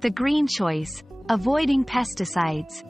The green choice, avoiding pesticides.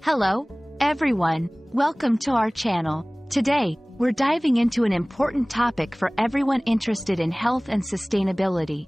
Hello, everyone. Welcome to our channel. Today, we're diving into an important topic for everyone interested in health and sustainability.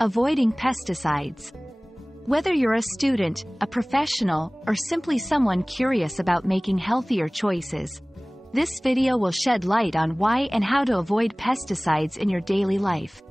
Avoiding pesticides. Whether you're a student, a professional, or simply someone curious about making healthier choices, this video will shed light on why and how to avoid pesticides in your daily life.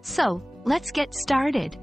So, let's get started.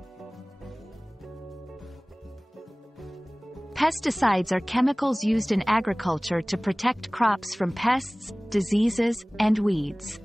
Pesticides are chemicals used in agriculture to protect crops from pests, diseases, and weeds.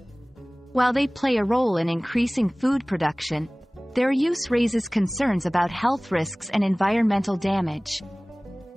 While they play a role in increasing food production, their use raises concerns about health risks and environmental damage.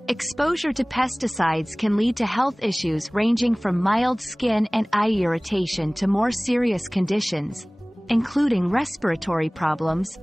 Exposure to pesticides can lead to health issues ranging from mild skin and eye irritation to more serious conditions, including respiratory problems,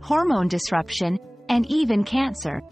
hormone disruption, and even cancer.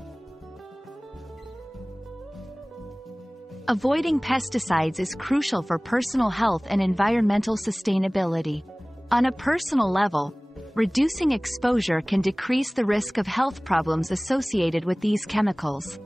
Avoiding pesticides is crucial for personal health and environmental sustainability. On a personal level, reducing exposure can decrease the risk of health problems associated with these chemicals.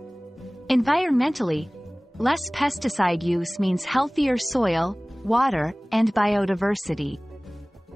Environmentally, less pesticide use means healthier soil, water, and biodiversity.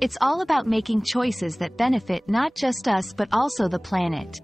It's all about making choices that benefit not just us but also the planet.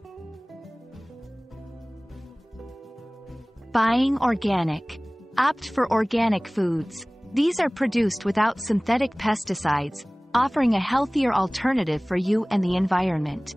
Buying organic. Opt for organic foods. These are produced without synthetic pesticides, offering a healthier alternative for you and the environment.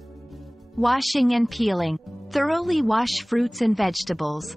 Washing and peeling. Thoroughly wash fruits and vegetables.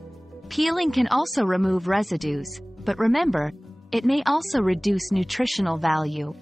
Peeling can also remove residues, but remember, it may also reduce nutritional value.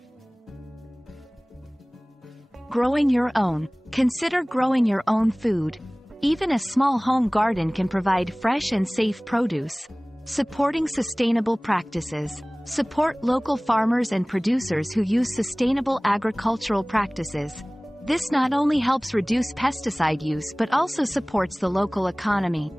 Growing your own. Consider growing your own food. Even a small home garden can provide fresh and safe produce. Supporting sustainable practices. Support local farmers and producers who use sustainable agricultural practices. This not only helps reduce pesticide use but also supports the local economy.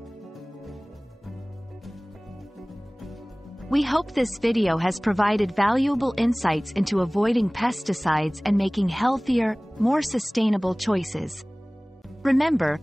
We hope this video has provided valuable insights into avoiding pesticides and making healthier, more sustainable choices. Remember,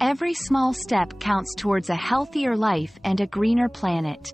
every small step counts towards a healthier life and a greener planet.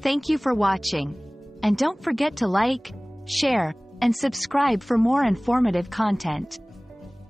Thank you for watching. And don't forget to like, share, and subscribe for more informative content.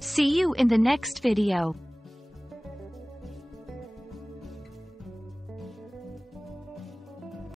See you in the next video.